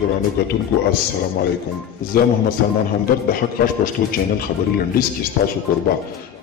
ګرانو کتونکو السلام علیکم زه محمد سلمان همدرد د حق غږ پښتو چینل خبري لنډیز کې ستاسو کوربه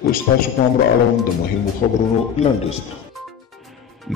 او ستاسو پام را اړوم د مهمو خبرونو لنډیز ته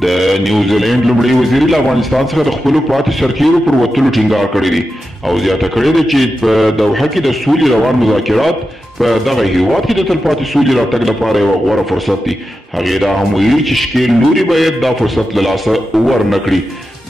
د نیوزیلنډ لومړۍ وزیرې له افغانستان څخه د خپلو پاتې سرتیرو پر وتلو ټینګار کړی دی او زیاته کړې ده چې په دوحه کې د سولې روان مذاکرات په دغه هیواد کې د تلپاتې سولې راتګ لپاره یوه غوره فرصت دی هغې دا هم ویلي چې ښکیل لوري باید دا فرصت له لاسه ورنکړي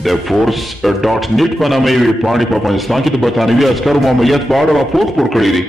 د فورس ډاټ نیټ په نامه یوې پاڼې په افغانستان کې د برتانوي عسکرو ماموریت په اړه راپور خپور کړی دی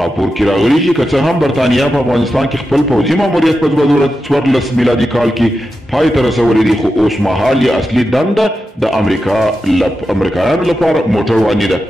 راپور کې راغلي چې که څه هم برتانیا په افغانستان کې خپل پوځي ماموریت په دوه زره څوارلس میلادي کال کې پای ته رسولی دی خو اوس مهال یې اصلي دنده د امریکا لپ امریکایانو لپاره موټرواني ده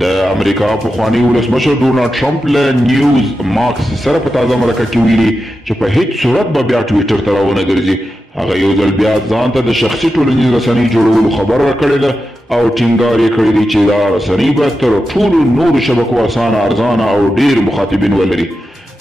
د امریکا پخوانی ولسمشر ډونالد ټرمپ له نیوز ماکس سره په تازه مرکه کې ویلي چې په هیڅ صورت به بیا ټویټر ته راونه ګرځي هغه یو ځل بیا ځان ته د شخصي ټولنیز رسنۍ جوړولو خبر ورکړی ده او ټینګار یې کړی دی چې دا رسنۍ به تر ټولو نورو شبکو اسانه، ارزانه او ډېر مخاطبین ولري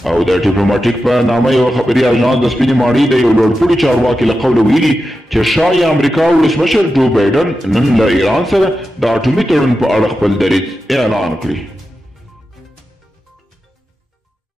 او د ډیپلوماټیک په نامه یوه خبري اژانس د سپینې ماڼۍ د یو لوړپوړي چارواکي له قوله ویلي چې ښايي امریکا ولسمشر جو بایډن نن له ایران سره د اټومي تړون په اړه خپل دریځ اعلان کړي.